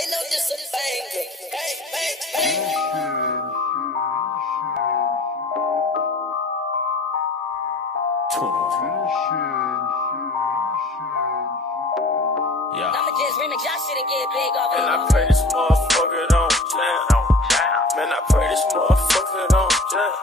They know this a banger. Bang, bang, bang. Yeah. I'ma just remix y'all shit and get big off And I pray this motherfucker don't jam. Man, I pray this motherfucker don't jam.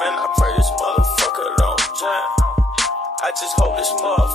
Man, I pray this motherfucker don't jam. I just hope this motherfucker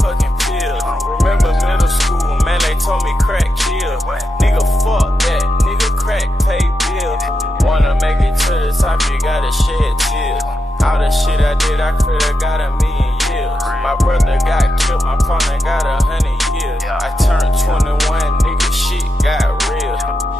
motherfucking pills. Remember middle school, man, they told me crack chill. Nigga, fuck that. Nigga, crack pay bills. Wanna make it to the top, you gotta shed tears. All the shit I did, I could've got a million years. My brother got killed, my partner got a hundred years. I turned 21, nigga, shit got real.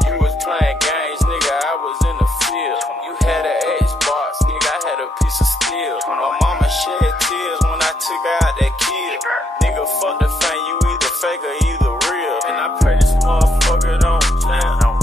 You was playing games, nigga, I was in the field. You had an Xbox, nigga, I had a piece of steel. My mama shed tears when I took out that. Nigga, fuck the fame, you either fake or either real. And I pray this motherfucker don't jam.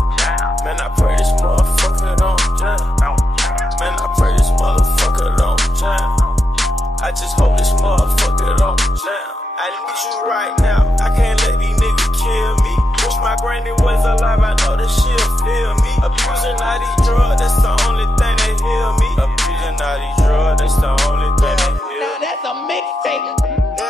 Man, I pray this motherfucker don't jam. Man, I pray this motherfucker don't jam. I just hope this motherfucker don't jam. I need you right now. I can't let these niggas kill me. Wish my granny was alive. I know that she'll feel me. Abusing all these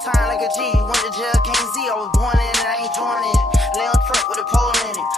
time like a G. Went to jail, see, I was born in it, I ain't joining it. Lay on truck with a pole in it,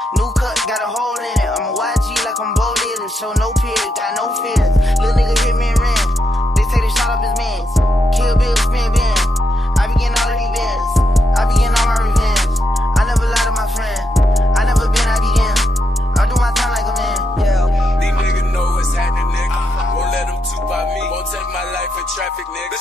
my life in traffic, nigga.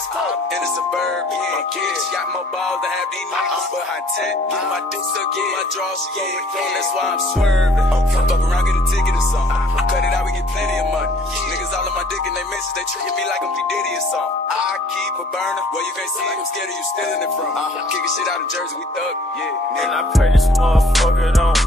In the suburbia, my kids got more balls than have these niggas. Behind tent, get my dick get my draws going on. That's why I'm swerving. Fuck up around, get a ticket or something. Uh-huh. Cut it out, we get plenty of money. Niggas all in my dick and they misses, they treating me like I'm P. Diddy or something. I keep a burner, where you can't see, it, I'm scared of you stealing it from. Uh-huh. Kicking shit out of Jersey, we thug, yeah. Man, I pray this motherfucker don't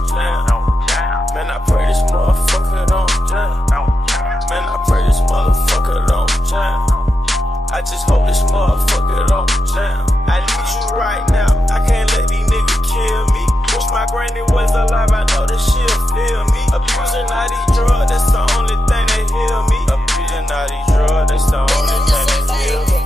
alive. I know that she'll feel me. Abusing all these drugs, that's the only thing that heal me. Abusing all these drugs, that's the only thing that heal me.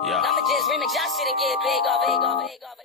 Yeah. I'ma just remix y'all shit and get big off it.